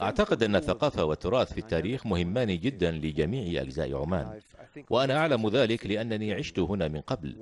أعتقد أن الثقافة والتراث في التاريخ مهمان جدا لجميع أجزاء عمان. وأنا أعلم ذلك لأنني عشت هنا من قبل.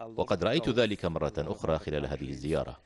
وقد رأيت ذلك مرة أخرى خلال هذه الزيارة.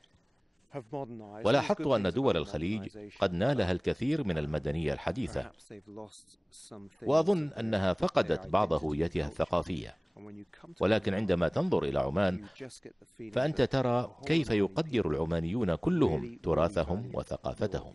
ولاحظت أن دول الخليج قد نالها الكثير من المدنية الحديثة. وأظن أنها فقدت بعض هويتها الثقافية. ولكن عندما تنظر إلى عمان فأنت ترى كيف يقدر العمانيون كلهم تراثهم وثقافتهم.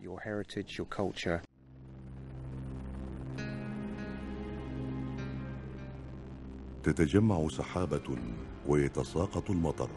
تتجمع سحابة ويتساقط المطر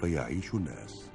فيعيش الناس.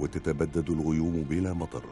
وتتبدد الغيوم بلا مطر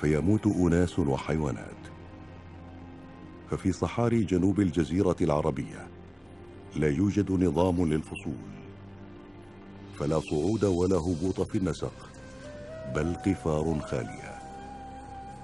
فيموت أناس وحيوانات. ففي صحاري جنوب الجزيرة العربية. لا يوجد نظام للفصول. فلا صعود ولا هبوط في النسق بل قفار خالية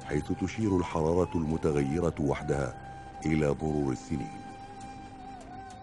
حيث تشير الحرارة المتغيرة وحدها إلى مرور السنين.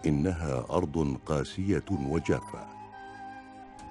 إنها أرض قاسية وجافة.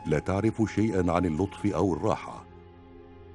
لا تعرف شيئا عن اللطف أو الراحة.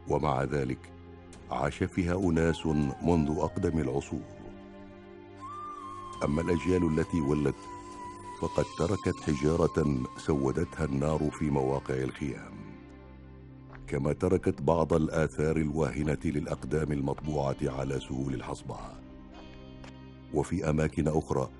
ومع ذلك عاش فيها أناس منذ أقدم العصور. أما الأجيال التي ولت فقد تركت حجارة سودتها النار في مواقع الخيام. كما تركت بعض الآثار الواهنة للأقدام المطبوعة على سهول الحصبة وفي أماكن أخرى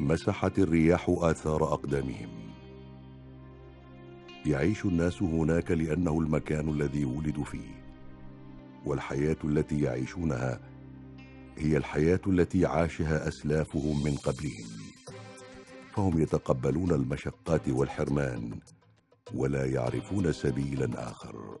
مسحت الرياح آثار أقدامهم. يعيش الناس هناك لأنه المكان الذي ولدوا فيه والحياة التي يعيشونها هي الحياة التي عاشها أسلافهم من قبلهم. فهم يتقبلون المشقات والحرمان ولا يعرفون سبيلا آخر.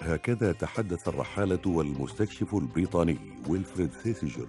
هكذا تحدث الرحالة والمستكشف البريطاني ويلفريد ثيسجر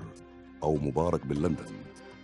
أو مبارك باللندن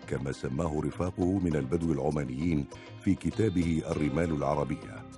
كما سماه رفاقه من البدو العمانيين في كتابه الرمال العربية.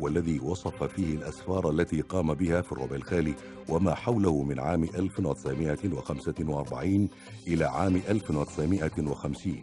والذي وصف فيه الأسفار التي قام بها في الربع الخالي وما حوله من عام 1945 إلى عام 1950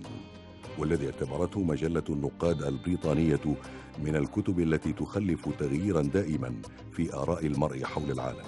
والذي اعتبرته مجلة النقاد البريطانية من الكتب التي تخلف تغييرا دائما في آراء المرء حول العالم.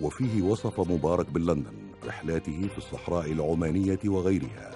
وفيه وصف مبارك باللندن رحلاته في الصحراء العمانية وغيرها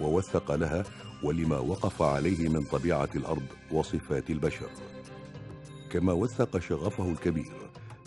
ووثق لها ولما وقف عليه من طبيعة الأرض وصفات البشر. كما وثق شغفه الكبير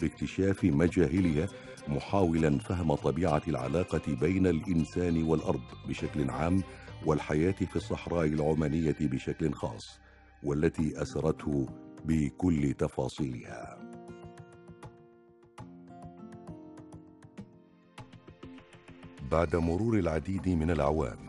باكتشاف مجاهلها محاولا فهم طبيعة العلاقة بين الإنسان والأرض بشكل عام والحياة في الصحراء العمانية بشكل خاص والتي أسرته بكل تفاصيلها. بعد مرور العديد من الأعوام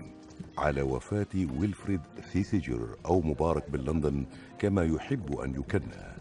على وفاة ويلفريد ثيسيجر أو مبارك باللندن كما يحب أن يكنى.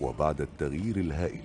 وبعد التغيير الهائل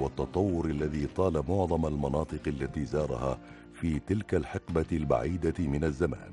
والتطور الذي طال معظم المناطق التي زارها في تلك الحقبة البعيدة من الزمان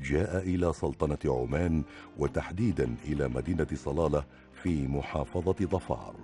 جاء إلى سلطنة عمان وتحديدا إلى مدينة صلالة في محافظة ظفار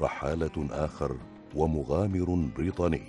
رحالة آخر ومغامر بريطاني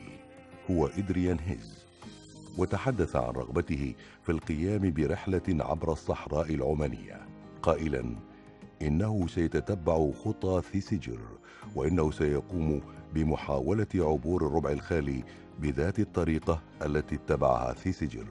هو إدريان هيز وتحدث عن رغبته في القيام برحلة عبر الصحراء العمانية. قائلا إنه سيتتبع خطى ثيسجر وإنه سيقوم بمحاولة عبور الربع الخالي بذات الطريقة التي اتبعها ثيسجر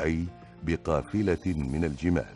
أي بقافلة من الجمال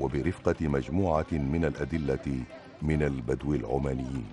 وبرفقة مجموعة من الأدلة من البدو العمانيين.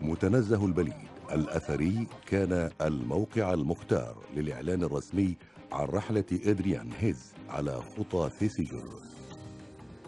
متنزه البليد. الأثري كان الموقع المختار للإعلان الرسمي عن رحلة إدريان هيز على خطى ثيسجر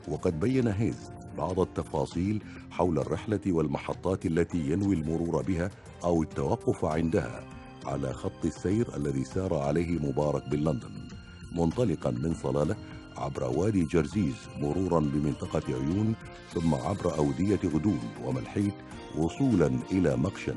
وقد بين هيز بعض التفاصيل حول الرحلة والمحطات التي ينوي المرور بها أو التوقف عندها على خط السير الذي سار عليه مبارك باللندن منطلقا من صلالة عبر وادي جرزيز مرورا بمنطقة عيون ثم عبر أودية غدون وملحيت وصولا إلى مقشن.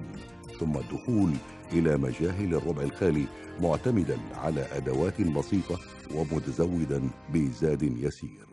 ثم الدخول إلى مجاهل الربع الخالي معتمدا على أدوات بسيطة ومتزودا بزاد يسير.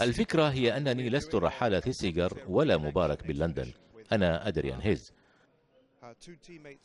الفكرة هي أنني لست رحالة ثيسيجر ولا مبارك باللندن. أنا أدريان هيز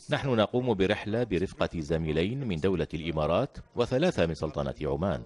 نحن نقوم برحلة برفقة زميلين من دولة الإمارات وثلاثة من سلطنة عمان.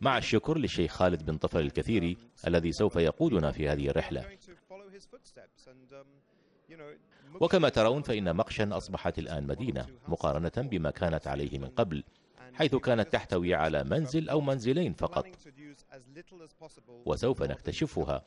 مع الشكر للشيخ خالد بن طفل الكثيري الذي سوف يقودنا في هذه الرحلة. وكما ترون فإن مقشا أصبحت الآن مدينة مقارنة بما كانت عليه من قبل حيث كانت تحتوي على منزل أو منزلين فقط وسوف نكتشفها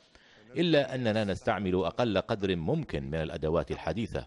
إلا أننا نستعمل أقل قدر ممكن من الأدوات الحديثة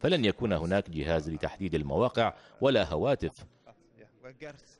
فلن يكون هناك جهاز لتحديد المواقع ولا هواتف.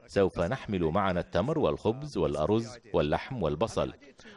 سوف نحمل معنا التمر والخبز والأرز واللحم والبصل.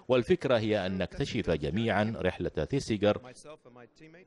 والفكرة هي أن نكتشف جميعا رحلة ثيسيجر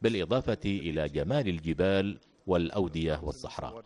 بالإضافة إلى جمال الجبال والأودية والصحراء.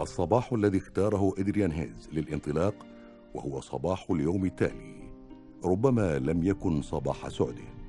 الصباح الذي اختاره إدريان هيز للانطلاق وهو صباح اليوم التالي ربما لم يكن صباح سعده.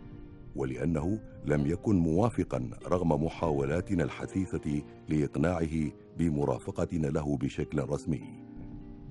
ولأنه لم يكن موافقا رغم محاولاتنا الحثيثة لإقناعه بمرافقتنا له بشكل رسمي.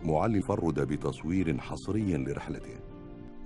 معلي فرد بتصوير حصري لرحلته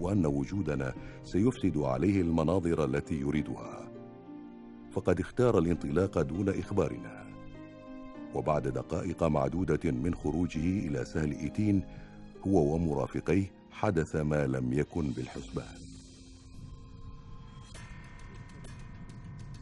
وأن وجودنا سيفسد عليه المناظر التي يريدها. فقد اختار الانطلاق دون إخبارنا. وبعد دقائق معدودة من خروجه إلى سهل إيتين هو ومرافقيه حدث ما لم يكن بالحسبان.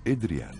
إدريان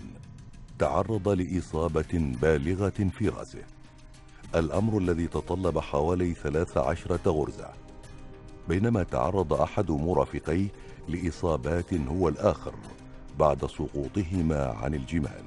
تعرض لإصابة بالغة في رأسه الأمر الذي تطلب حوالي 13 غرزة. بينما تعرض أحد مرافقيه لإصابات هو الآخر بعد سقوطهما عن الجمال.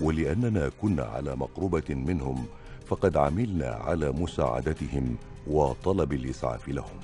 ولأننا كنا على مقربة منهم فقد عملنا على مساعدتهم وطلب الإسعاف لهم.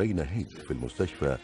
التقينا هيد في المستشفى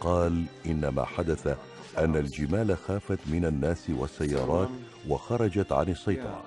قال إن ما حدث أن الجمال خافت من الناس والسيارات وخرجت عن السيطرة.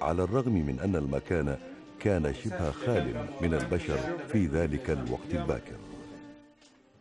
على الرغم من أن المكان كان شبه خال من البشر في ذلك الوقت الباكر.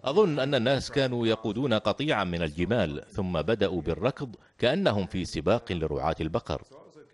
أظن أن الناس كانوا يقودون قطيعا من الجمال ثم بدأوا بالركض كأنهم في سباق لرعاة البقر.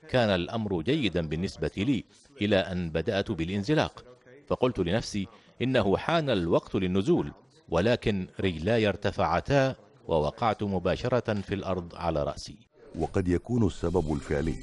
كان الأمر جيدا بالنسبة لي إلى أن بدأت بالانزلاق. فقلت لنفسي إنه حان الوقت للنزول ولكن رجلاي ارتفعتا ووقعت مباشرة في الأرض على رأسي. وقد يكون السبب الفعلي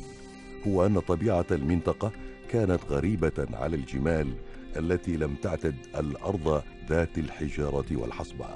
هو أن طبيعة المنطقة كانت غريبة على الجمال التي لم تعتد الأرض ذات الحجارة والحصبة.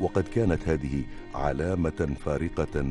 وقد كانت هذه علامة فارقة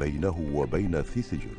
بينه وبين ثيسجر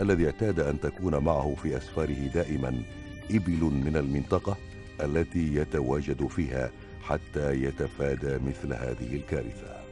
الذي اعتاد أن تكون معه في أسفاره دائما إبل من المنطقة. التي يتواجد فيها حتى يتفادى مثل هذه الكارثة.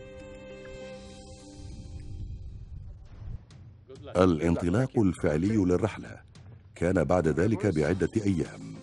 الانطلاق الفعلي للرحلة كان بعد ذلك بعدة أيام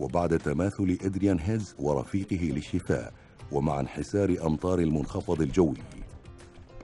وبعد تماثل إدريان هيز ورفيقه للشفاء ومع انحسار أمطار المنخفض الجوي.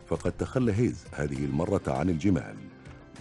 فقد تخلى هيز هذه المرة عن الجمال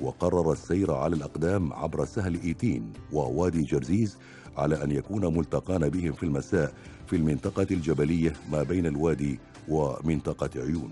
وقرر السير على الأقدام عبر سهل إيتين ووادي جرزيز على أن يكون ملتقان بهم في المساء في المنطقة الجبلية ما بين الوادي ومنطقة عيون.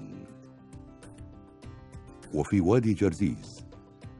وفي وادي جرزيز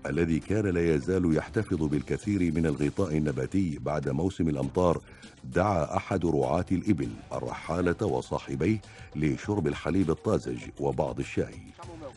الذي كان لا يزال يحتفظ بالكثير من الغطاء النباتي بعد موسم الأمطار دعا أحد رعاة الإبل الرحالة وصاحبيه لشرب الحليب الطازج وبعض الشاي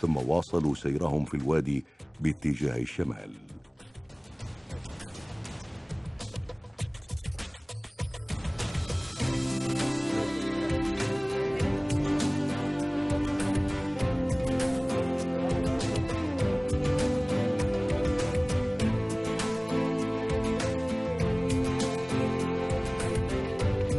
ثم واصلوا سيرهم في الوادي باتجاه الشمال.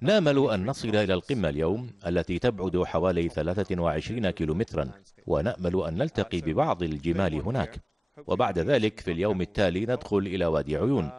نامل أن نصل إلى القمة اليوم التي تبعد حوالي 23 كيلومترا ونأمل أن نلتقي ببعض الجمال هناك. وبعد ذلك في اليوم التالي ندخل إلى وادي عيون.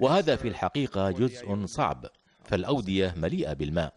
وهذا في الحقيقة جزء صعب فالأودية مليئة بالماء.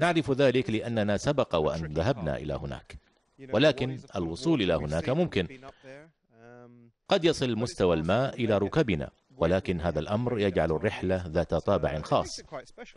نعرف ذلك لأننا سبق وأن ذهبنا إلى هناك. ولكن الوصول إلى هناك ممكن. قد يصل مستوى الماء إلى ركبنا ولكن هذا الأمر يجعل الرحلة ذات طابع خاص.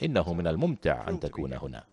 إنه من الممتع أن تكون هنا.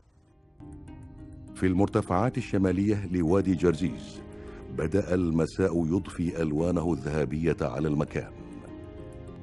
في المرتفعات الشمالية لوادي جرزيز بدأ المساء يضفي ألوانه الذهبية على المكان.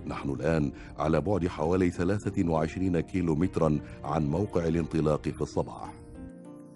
نحن الآن على بعد حوالي 23 كيلو مترا عن موقع الانطلاق في الصباح.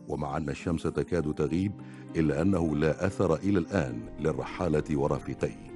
ومع أن الشمس تكاد تغيب إلا أنه لا أثر إلى الآن للرحالة ورفيقيه.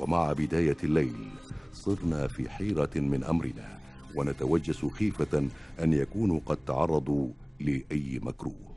ومع بداية الليل صرنا في حيرة من أمرنا ونتوجس خيفة أن يكونوا قد تعرضوا لأي مكروه.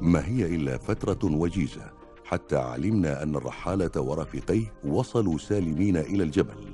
ما هي إلا فترة وجيزة حتى علمنا أن الرحالة ورفيقيه وصلوا سالمين إلى الجبل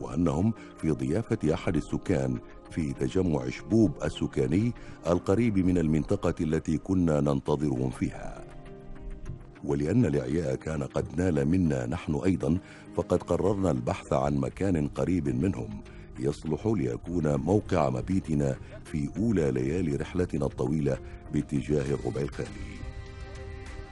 وأنهم في ضيافة أحد السكان في تجمع شبوب السكاني القريب من المنطقة التي كنا ننتظرهم فيها. ولأن الإعياء كان قد نال منا نحن أيضا فقد قررنا البحث عن مكان قريب منهم يصلح ليكون موقع مبيتنا في أولى ليالي رحلتنا الطويلة باتجاه الربع الخالي.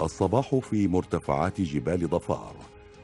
الصباح في مرتفعات جبال ضفار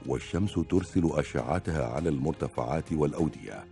والشمس ترسل أشعتها على المرتفعات والأودية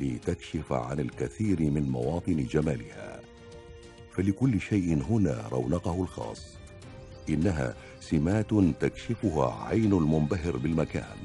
لتكشف عن الكثير من مواطن جمالها. فلكل شيء هنا رونقه الخاص إنها سمات تكشفها عين المنبهر بالمكان.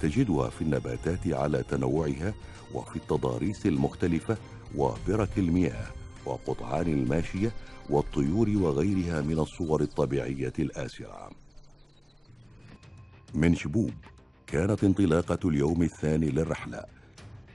تجدها في النباتات على تنوعها وفي التضاريس المختلفة وبرك المياه وقطعان الماشية والطيور وغيرها من الصور الطبيعية الآسرة. من شبوب كانت انطلاقة اليوم الثاني للرحلة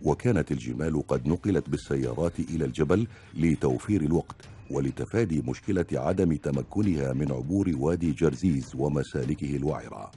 وكانت الجمال قد نقلت بالسيارات إلى الجبل لتوفير الوقت ولتفادي مشكلة عدم تمكنها من عبور وادي جرزيز ومسالكه الوعرة.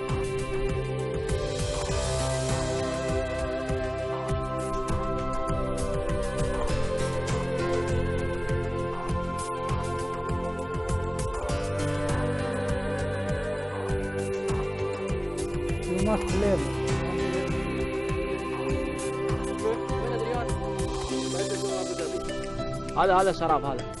هذا هذا شراب هذا.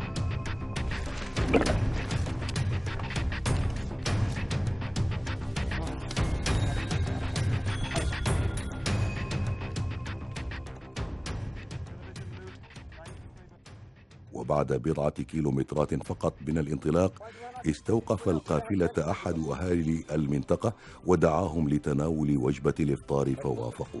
وبعد بضعة كيلومترات فقط من الانطلاق استوقف القافلة أحد أهالي المنطقة ودعاهم لتناول وجبة الإفطار فوافقوا.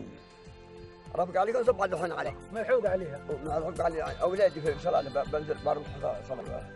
ربك عليك صب على الحين عليك. ما يحوق عليها. ما يحوق علي أولادي في صلاة بنزل بروح صلاة.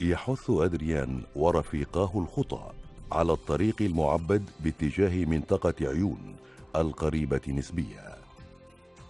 يحث أدريان ورفيقاه الخطى على الطريق المعبد باتجاه منطقة عيون القريبة نسبيا.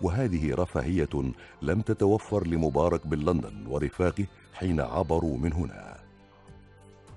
وهذه رفاهية لم تتوفر لمبارك بن لندن ورفاقه حين عبروا من هنا.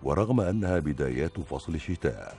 ورغم أنها بدايات فصل الشتاء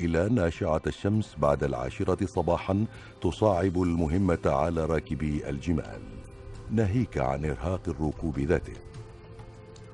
إلا أن أشعة الشمس بعد العاشرة صباحا تصعب المهمة على راكبي الجمال ناهيك عن إرهاق الركوب ذاته.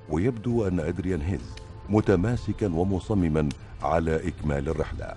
ويبدو أن أدريان هيز متماسكا ومصمما على إكمال الرحلة.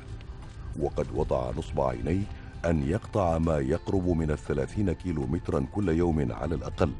وقد وضع نصب عينيه أن يقطع ما يقرب من الثلاثين كيلو مترا كل يوم على الأقل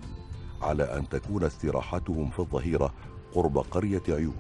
على أن تكون استراحتهم في الظهيرة قرب قرية عيون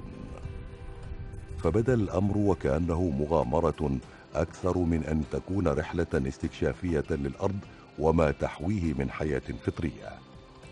فبدأ الأمر وكأنه مغامرة أكثر من أن تكون رحلة استكشافية للأرض وما تحويه من حياة فطرية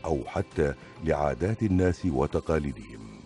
أو حتى لعادات الناس وتقاليدهم.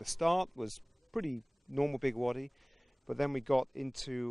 The start was pretty normal big wadi.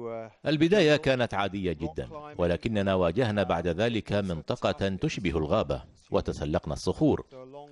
Uh, البداية كانت عادية جدا ولكننا واجهنا بعد ذلك منطقة تشبه الغابة وتسلقنا الصخور.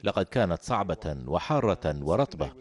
لقد كانت صعبة وحارة ورطبة.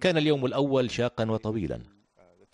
كان اليوم الأول شاقا وطويلا.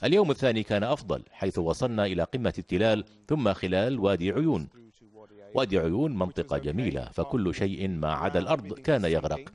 اليوم الثاني كان أفضل حيث وصلنا إلى قمة التلال ثم خلال وادي عيون. وادي عيون منطقة جميلة فكل شيء ما عدا الأرض كان يغرق.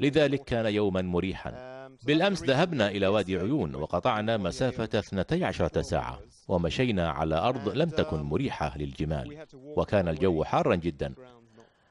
لذلك كان يوما مريحا. بالأمس ذهبنا إلى وادي عيون وقطعنا مسافة 12 ساعة ومشينا على أرض لم تكن مريحة للجمال وكان الجو حارا جدا.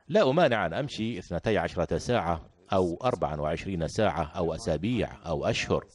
لا أمانع أن أمشي 12 ساعة أو 24 ساعة أو أسابيع أو أشهر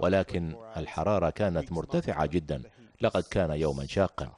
ولكن الحرارة كانت مرتفعة جدا. لقد كان يوما شاقا.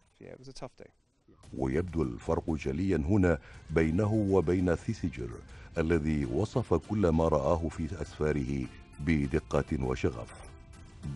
ويبدو الفرق جليا هنا بينه وبين ثيسجر الذي وصف كل ما رآه في أسفاره. بدقة وشغف.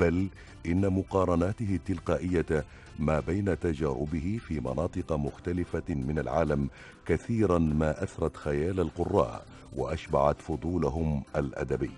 بل إن مقارناته التلقائية ما بين تجاربه في مناطق مختلفة من العالم كثيرا ما أثرت خيال القراء وأشبعت فضولهم الأدبي.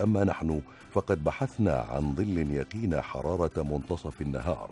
أما نحن فقد بحثنا عن ظل يقينا حرارة منتصف النهار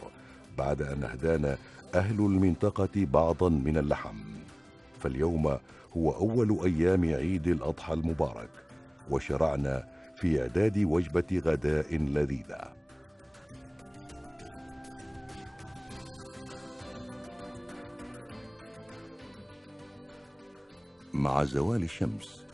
بعد أن أهدانا أهل المنطقة بعضا من اللحم. فاليوم هو أول أيام عيد الأضحى المبارك وشرعنا في إعداد وجبة غداء لذيذة. مع زوال الشمس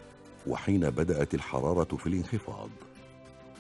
وحين بدأت الحرارة في الانخفاض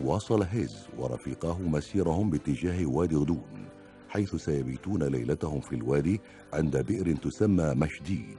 واصل هيز ورفيقاه مسيرهم باتجاه وادي غدون حيث سيبيتون ليلتهم في الوادي عند بئر تسمى مشديد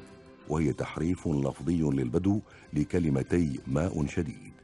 وهي تحريف لفظي للبدو لكلمتي ماء شديد.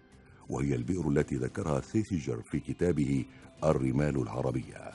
وهي البئر التي ذكرها سيسيجر في كتابه الرمال العربية.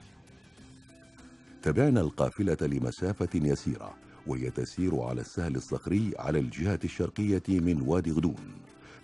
تبعنا القافلة لمسافة يسيرة وهي تسير على السهل الصخري على الجهة الشرقية من وادي غدون.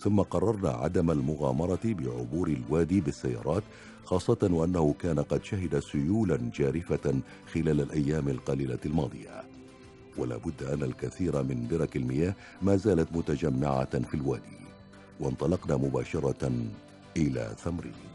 ثم قررنا عدم المغامرة بعبور الوادي بالسيارات خاصة وأنه كان قد شهد سيولا جارفة خلال الأيام القليلة الماضية. ولا بد أن الكثير من برك المياه ما زالت متجمعة في الوادي. وانطلقنا مباشرة إلى ثمرين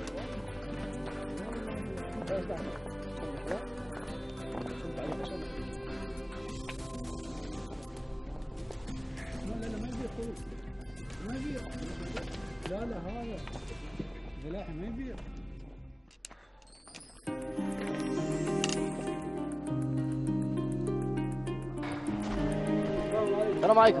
السلام عليكم.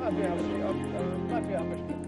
ما فيها ما فيها مشكله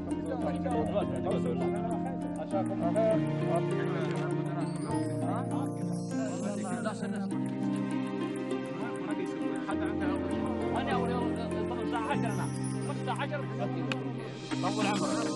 عساكم طول عمرك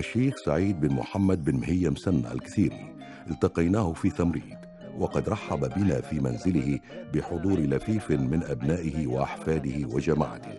الشيخ سعيد بن محمد بن مهيم سن الكثيري التقيناه في ثمريد وقد رحب بنا في منزله بحضور لفيف من أبنائه وأحفاده وجماعته.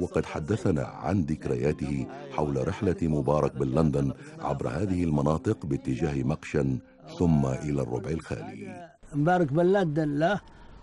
وقد حدثنا عن ذكرياته حول رحلة مبارك باللندن عبر هذه المناطق باتجاه مقشن ثم إلى الربع الخالي. مبارك باللندن له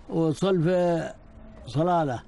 وصل في صلالة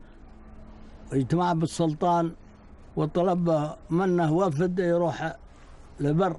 اجتماع بالسلطان وطلب منه وفد يروح لبر.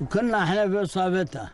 وكنا إحنا في صافته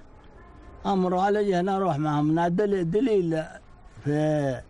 امروا علي أنا أروح معهم. دليل في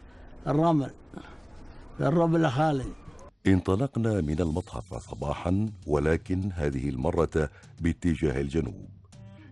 الرمل في الربل الخالي انطلقنا من المتحف صباحا ولكن هذه المرة باتجاه الجنوب.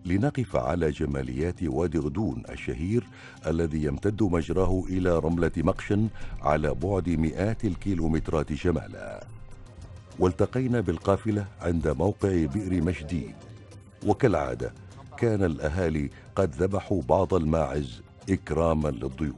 لنقف على جماليات وادي غدون الشهير الذي يمتد مجراه إلى رملة مقشن على بعد مئات الكيلومترات شمالا والتقينا بالقافلة عند موقع بئر مشديد وكالعادة كان الأهالي قد ذبحوا بعض الماعز إكراما للضيوف.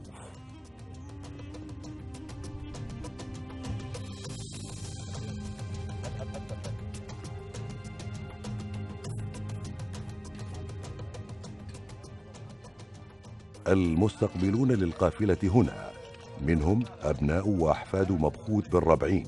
المستقبلون للقافلة هنا منهم أبناء وأحفاد مبخوت بن ربعين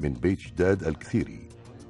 من بيت جداد الكثيري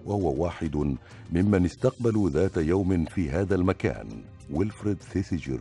وهو واحد ممن استقبلوا ذات يوم في هذا المكان ويلفريد ثيسيجر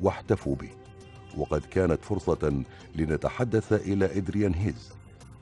واحتفوا به. وقد كانت فرصة لنتحدث إلى إدريان هيز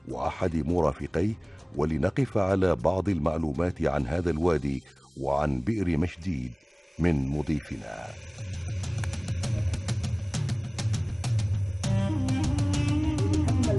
وأحد مرافقيه ولنقف على بعض المعلومات عن هذا الوادي وعن بئر مشديد من مضيفنا.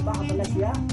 بعض الأشياء.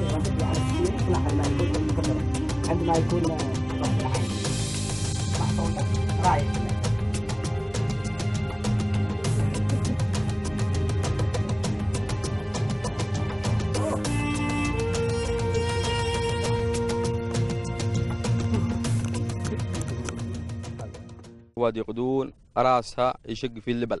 وادي قدون راسها يشق في اللبل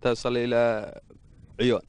تصل إلى عيون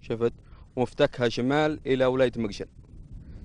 شفت؟ ومفتكها شمال إلى ولاية مقشن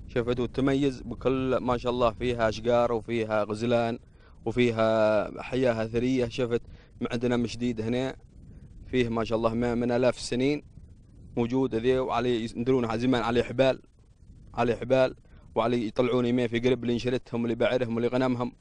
شفت؟ وتميز بكل ما شاء الله فيها أشجار وفيها غزلان وفيها حياة أثرية شفت؟ عندنا مشديد هنا فيه ما شاء الله من آلاف السنين موجود ذي وعليه يندرون زمان عليه حبال عليه حبال وعليه يطلعون يمين في قرب لنشرتهم لبعرهم لغنمهم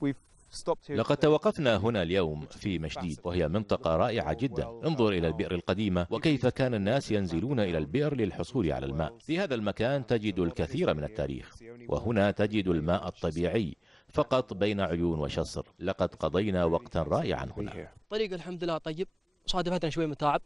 لقد توقفنا هنا اليوم في مشديد وهي منطقة رائعة جدا. انظر إلى البئر القديمة وكيف كان الناس ينزلون إلى البئر للحصول على الماء. في هذا المكان تجد الكثير من التاريخ وهنا تجد الماء الطبيعي فقط بين عيون وشصر. لقد قضينا وقتا رائعا هنا. طريق الحمد لله. طيب صادفتنا شوي متاعب.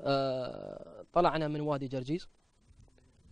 أه طلعنا من وادي جرجيز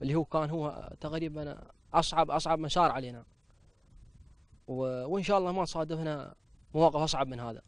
اللي هو كان هو تقريبا أصعب أصعب مسار علينا. وإن شاء الله ما صادفنا مواقف أصعب من هذا.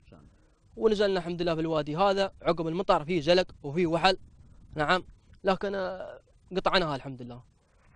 ونزلنا الحمد لله في الوادي هذا عقب المطر فيه زلق وفيه وحل. نعم. لكن آه، قطعناها الحمد لله.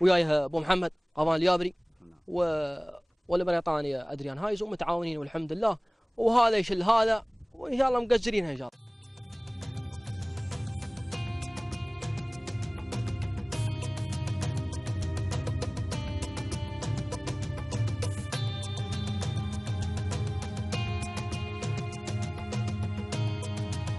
وياي أبو محمد قضان اليابري و والبريطاني أدريان. هايز ومتعاونين والحمد لله. وهذا يشل هذا وإن شاء الله مقزرينها إن شاء الله.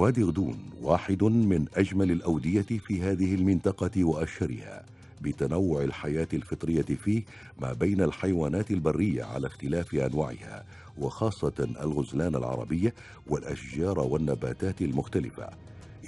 وادي غدون واحد من أجمل الأودية في هذه المنطقة وأشهرها بتنوع الحياة الفطرية فيه ما بين الحيوانات البرية على اختلاف أنواعها وخاصة الغزلان العربية والأشجار والنباتات المختلفة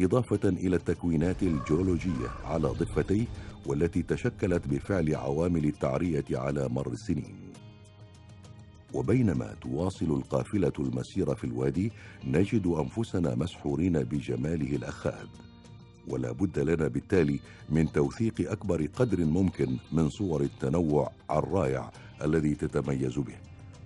إضافة إلى التكوينات الجيولوجية على ضفتيه والتي تشكلت بفعل عوامل التعرية على مر السنين. وبينما تواصل القافلة المسير في الوادي نجد أنفسنا مسحورين بجماله الأخاذ ولا بد لنا بالتالي من توثيق أكبر قدر ممكن من صور التنوع الرائع الذي تتميز به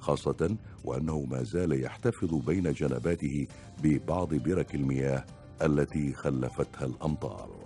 خاصة وأنه ما زال يحتفظ بين جنباته ببعض برك المياه التي خلفتها الأمطار.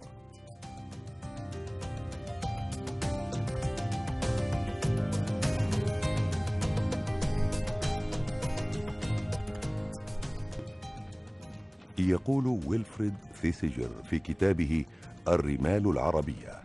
يقول ويلفريد فيسيجر في كتابه الرمال العربية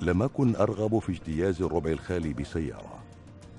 لم أكن أرغب في اجتياز الربع الخالي بسيارة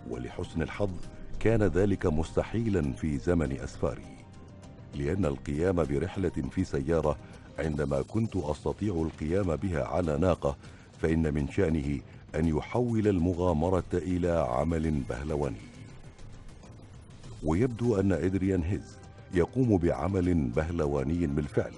ولحسن الحظ كان ذلك مستحيلا في زمن أسفاري لأن القيام برحلة في سيارة عندما كنت أستطيع القيام بها على ناقة فإن من شأنه أن يحول المغامرة إلى عمل بهلواني. ويبدو أن إدريان هيز يقوم بعمل بهلواني بالفعل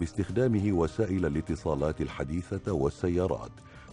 باستخدامه وسائل الاتصالات الحديثة والسيارات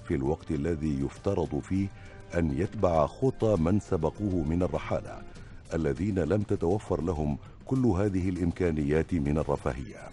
في الوقت الذي يفترض فيه أن يتبع خطى من سبقوه من الرحالة الذين لم تتوفر لهم كل هذه الإمكانيات من الرفاهية.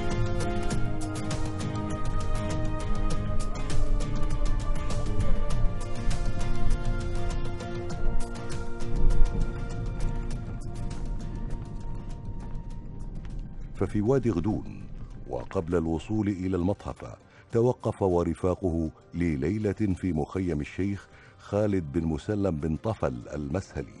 ففي وادي غدون وقبل الوصول إلى المطهفة توقف ورفاقه لليلة في مخيم الشيخ خالد بن مسلم بن طفل المسهلي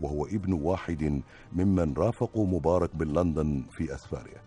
وهو ابن واحد ممن رافقوا مبارك بن لندن في أسفاره.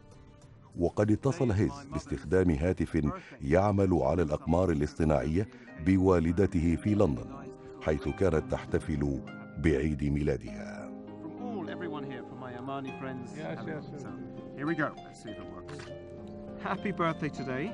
وقد اتصل هيز باستخدام هاتف يعمل على الأقمار الاصطناعية بوالدته في لندن حيث كانت تحتفل بعيد ميلادها. Happy birthday today.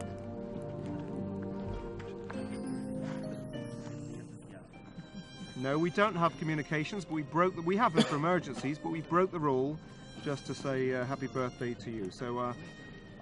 No, we don't have communications, but we broke. The, we have them for emergencies, but we broke the rule just to say uh, happy birthday to you. So uh,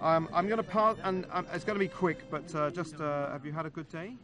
um, I'm going to pass, and um, it's going to be quick, but uh, just uh, have you had a good day?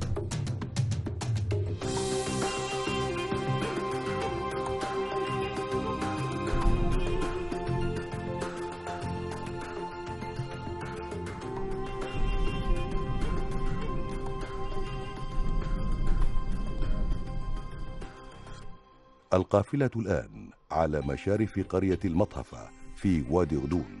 القافلة الآن على مشارف قرية المطهفة في وادي غدون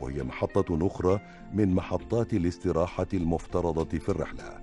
وهي محطة أخرى من محطات الاستراحة المفترضة في الرحلة.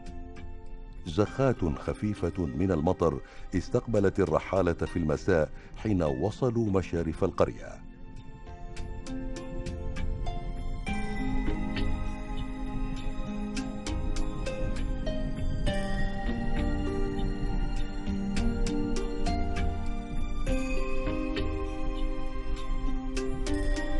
زخات خفيفة من المطر استقبلت الرحالة في المساء حين وصلوا مشارف القرية.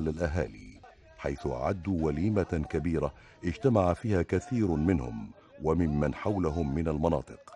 فعل الأهالي حيث أعدوا وليمة كبيرة اجتمع فيها كثير منهم وممن حولهم من المناطق.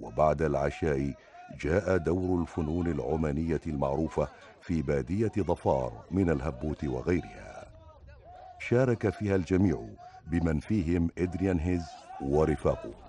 وبعد العشاء جاء دور الفنون العمانية المعروفة في بادية ظفار من الهبوت وغيرها. شارك فيها الجميع بمن فيهم إدريان هيز ورفاقه.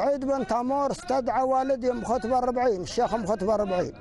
سعيد بن تامور استدعى والدي مخطبة الربعين الشيخ مخطبة الربعين.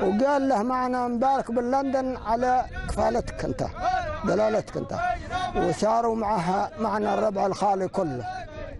وقال له معنا مبارك بن لندن على كفالتك انت دلالتك انت. وصاروا معها معنا الربع الخالي كله.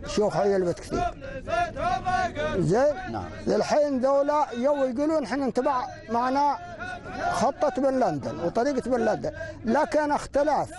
شيوخ عيل كثير. زين؟ نعم. للحين ذولا يو يقولون إحنا نتبع معنا خطة بن لندن وطريقة بن لندن. لكن اختلاف.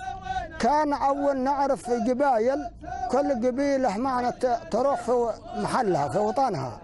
كان أول نعرف في قبايل كل قبيلة معنا تروح في محلها في وطنها.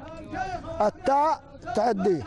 التاء تعديه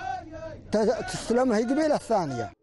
تستلمها القبيلة الثانية.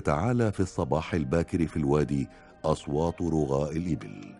تتعالى في الصباح الباكر في الوادي أصوات رغاء الإبل.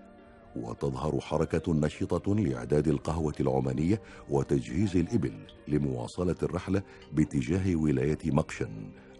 وتظهر حركة نشطة لإعداد القهوة العمانية وتجهيز الإبل لمواصلة الرحلة باتجاه ولاية مقشن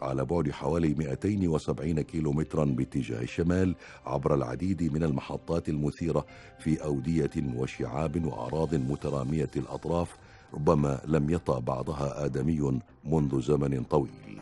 على بعد حوالي 270 كيلومترا باتجاه الشمال عبر العديد من المحطات المثيرة في أودية وشعاب وأراض مترامية الأطراف ربما لم يطأ بعضها آدمي منذ زمن طويل.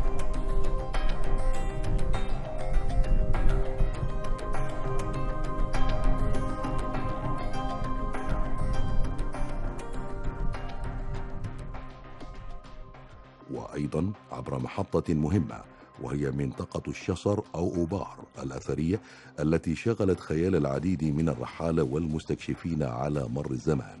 مهمة وهي منطقة الشصر أو أوبار الأثرية التي شغلت خيال العديد من الرحالة والمستكشفين على مر الزمان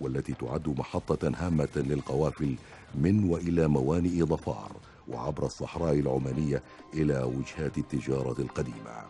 والتي تعد محطة هامة للقوافل من وإلى موانئ ظفار وعبر الصحراء العمانية إلى وجهات التجارة القديمة.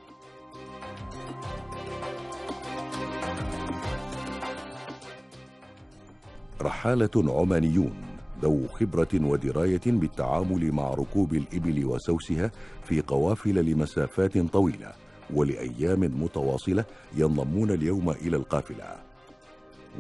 رحالة عمانيون ذو خبرة ودراية بالتعامل مع ركوب الإبل وسوسها في قوافل لمسافات طويلة ولأيام متواصلة ينضمون اليوم إلى القافلة.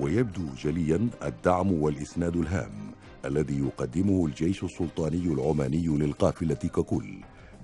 ويبدو جليا الدعم والإسناد الهام الذي يقدمه الجيش السلطاني العماني للقافلة ككل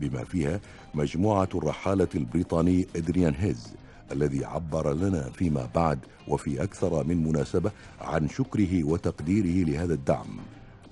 بما فيها مجموعة الرحالة البريطاني إدريان هيز الذي عبر لنا فيما بعد وفي أكثر من مناسبة عن شكره وتقديره لهذا الدعم.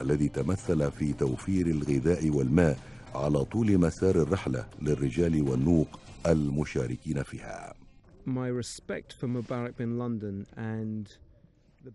الذي تمثل في توفير الغذاء والماء على طول مسار الرحلة للرجال والنوق المشاركين فيها.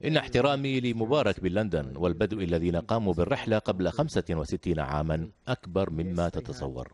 إن احترامي لمبارك بن لندن والبدو الذين قاموا بالرحلة قبل 65 عاما أكبر مما تتصور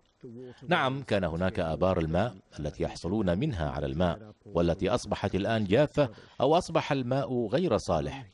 نعم كان هناك آبار الماء التي يحصلون منها على الماء والتي أصبحت الآن جافة أو أصبح الماء غير صالح.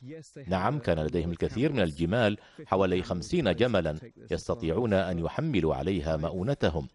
نعم كان لديهم الكثير من الجمال حوالي خمسين جملا يستطيعون أن يحملوا عليها مؤونتهم.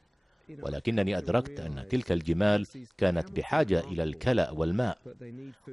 ولكنني أدركت أن تلك الجمال كانت بحاجة إلى الكلأ والماء.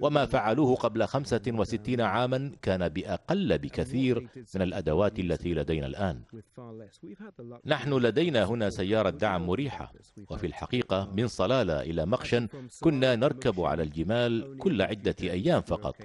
وما فعلوه قبل 65 عاما كان بأقل بكثير من الأدوات التي لدينا الآن. نحن لدينا هنا سيارة دعم مريحة وفي الحقيقة من صلالة إلى مقشن كنا نركب على الجمال كل عدة أيام فقط.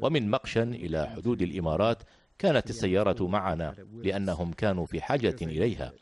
ومن مقشن إلى حدود الإمارات كانت السيارة معنا لأنهم كانوا في حاجة إليها.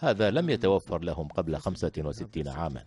هذا لم يتوفر لهم قبل 65 عاما.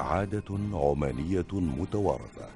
عادة عمانية متوارثة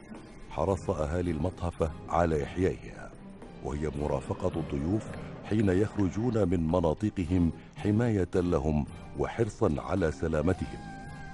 حرص أهالي المطهفة على إحيائها وهي مرافقة الضيوف حين يخرجون من مناطقهم حماية لهم وحرصا على سلامتهم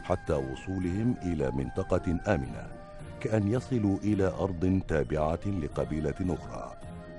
حتى وصولهم إلى منطقة آمنة كأن يصلوا إلى أرض تابعة لقبيلة أخرى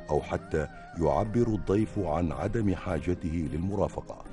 أو حتى يعبر الضيف عن عدم حاجته للمرافقة.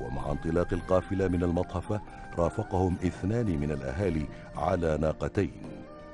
ومع انطلاق القافلة من المطهفة رافقهم اثنان من الأهالي على ناقتين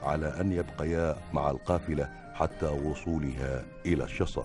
على أن يبقيا مع القافلة حتى وصولها إلى الشصر.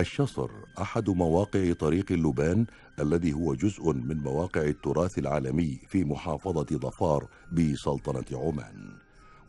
الشصر أحد مواقع طريق اللبان الذي هو جزء من مواقع التراث العالمي في محافظة ظفار بسلطنة عمان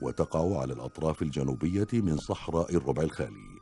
وتقع على الأطراف الجنوبية من صحراء الربع الخالي.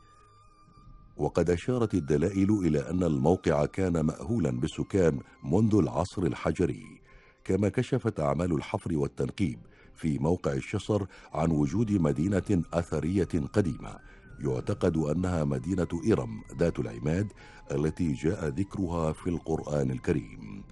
وقد أشارت الدلائل إلى أن الموقع كان مأهولا بالسكان منذ العصر الحجري كما كشفت أعمال الحفر والتنقيب في موقع الشصر عن وجود مدينة أثرية قديمة يعتقد أنها مدينة إرم ذات العماد التي جاء ذكرها في القرآن الكريم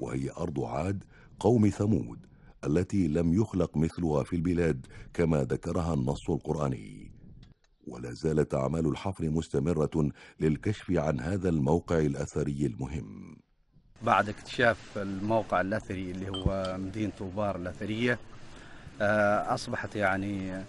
وهي أرض عاد قوم ثمود التي لم يخلق مثلها في البلاد كما ذكرها النص القرآني. ولا زالت أعمال الحفر مستمرة للكشف عن هذا الموقع الأثري المهم. بعد اكتشاف الموقع الأثري اللي هو مدينة طوبار الأثرية أصبحت يعني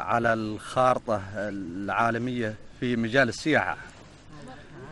على الخارطة العالمية في مجال السياحة.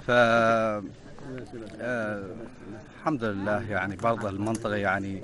ف الحمد لله يعني برضه المنطقة يعني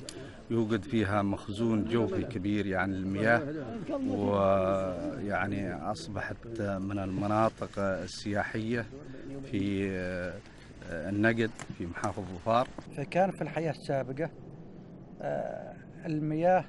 يوجد فيها مخزون جوفي كبير يعني للمياه ويعني أصبحت من المناطق السياحية في النقد في محافظ ظفار. فكان في الحياة السابقة المياه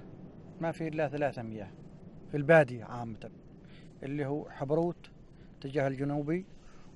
ما في إلا ثلاثة مياه. البادية عامة اللي هو حبروت اتجاه الجنوبي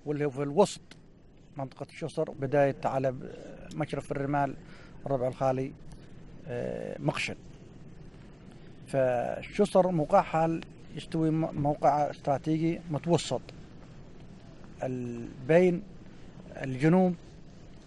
واللي هو في الوسط منطقة الشصر بداية على مشرف الرمال الربع الخالي مقشل. فالشصر موقعها يستوي موقع استراتيجي متوسط. بين الجنوب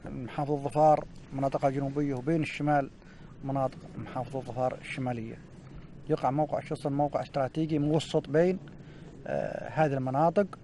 محافظة الظفار مناطقها الجنوبية وبين الشمال مناطق محافظة الظفار الشمالية. يقع موقع الشصر موقع استراتيجي موسط بين آه هذه المناطق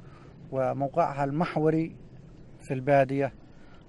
وموقعها المحوري في البادية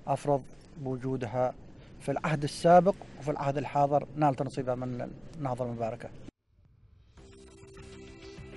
أفرض بوجودها في العهد السابق وفي العهد الحاضر نالت نصيبها من النهضة المباركة.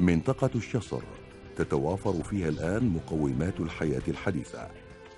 منطقة الشصر تتوافر فيها الآن مقومات الحياة الحديثة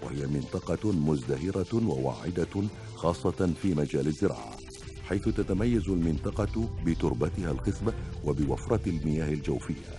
وهي منطقة مزدهرة وواعدة خاصة في مجال الزراعة. حيث تتميز المنطقة بتربتها الخصبة وبوفرة المياه الجوفية.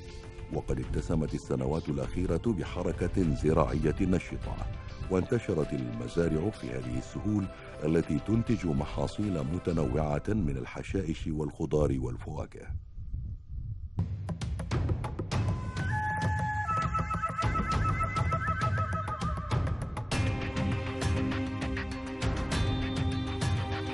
وقد اتسمت السنوات الأخيرة بحركة زراعية نشطة وانتشرت المزارع في هذه السهول التي تنتج محاصيل متنوعة من الحشائش والخضار والفواكه.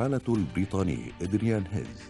الرحالة البريطاني إدريان هيز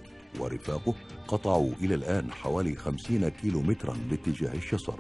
ورفاقه قطعوا إلى الآن حوالي 50 كيلو مترا باتجاه الشصر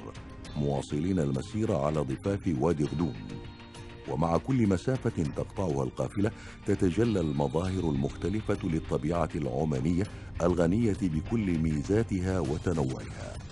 مواصلين المسير على ضفاف وادي غدوم. ومع كل مسافة تقطعها القافلة تتجلى المظاهر المختلفة للطبيعة العمانية الغنية بكل ميزاتها وتنوعها.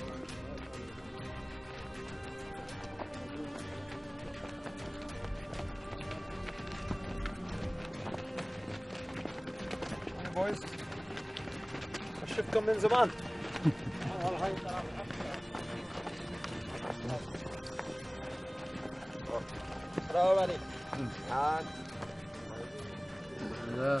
لا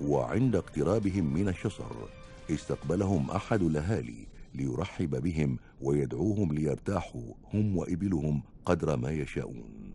وعند اقترابهم من الشصر. استقبلهم أحد الأهالي ليرحب بهم ويدعوهم ليرتاحوا هم وإبلهم قدر ما يشاءون.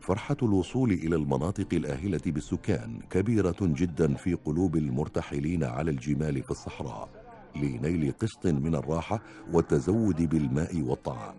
فرحة الوصول إلى المناطق الآهلة بالسكان كبيرة جدا في قلوب المرتحلين على الجمال في الصحراء لنيل قسط من الراحة والتزود بالماء والطعام.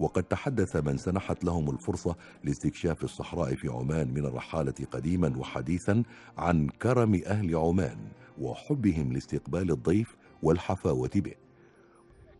وقد تحدث من سنحت لهم الفرصة لاستكشاف الصحراء في عمان من الرحالة قديما وحديثا عن كرم أهل عمان وحبهم لاستقبال الضيف والحفاوة به.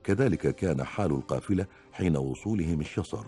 كذلك كان حال القافلة حين وصولهم الشصر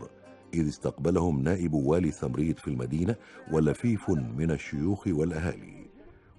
إذ استقبلهم نائب والي ثمريد في المدينة ولفيف من الشيوخ والأهالي.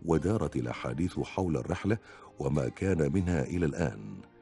ودارت الأحاديث حول الرحلة وما كان منها إلى الآن.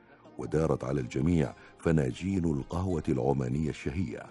ودارت على الجميع فناجين القهوة العمانية الشهية.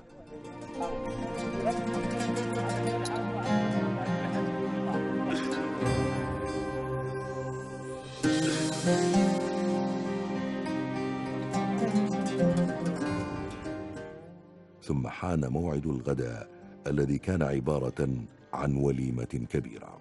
ثم حان موعد الغداء الذي كان عبارة عن وليمة كبيرة.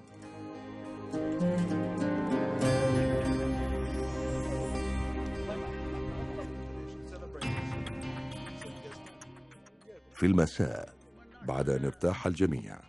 في المساء. بعد أن ارتاح الجميع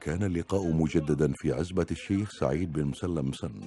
كان اللقاء مجددا في عزبة الشيخ سعيد بن مسلم سن.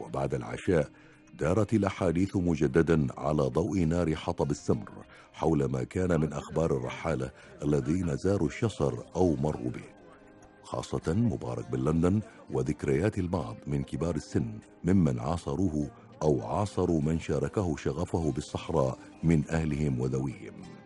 وبعد العشاء دارت الأحاديث مجددا على ضوء نار حطب السمر حول ما كان من أخبار الرحالة الذين زاروا الشصر أو مروا به. خاصة مبارك بن لندن وذكريات البعض من كبار السن ممن عاصروه أو عاصروا من شاركه شغفه بالصحراء من أهلهم وذويهم.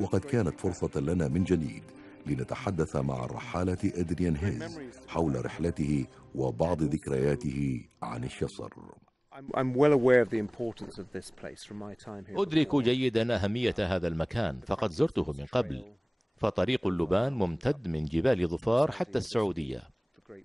وقد كانت فرصة لنا من جديد لنتحدث مع الرحالة إدريان هيز حول رحلته وبعض ذكرياته عن الشصر أدرك جيدا أهمية هذا المكان فقد زرته من قبل. فطريق اللبان ممتد من جبال ظفار حتى السعودية.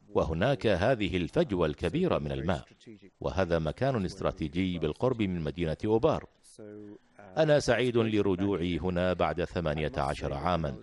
وهناك هذه الفجوة الكبيرة من الماء. وهذا مكان استراتيجي بالقرب من مدينة أوبار. أنا سعيد لرجوعي هنا بعد ثمانية عشر عاما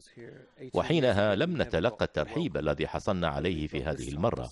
وحينها لم نتلقى الترحيب الذي حصلنا عليه في هذه المرة.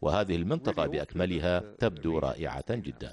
وهذه المنطقة بأكملها تبدو رائعة جدا.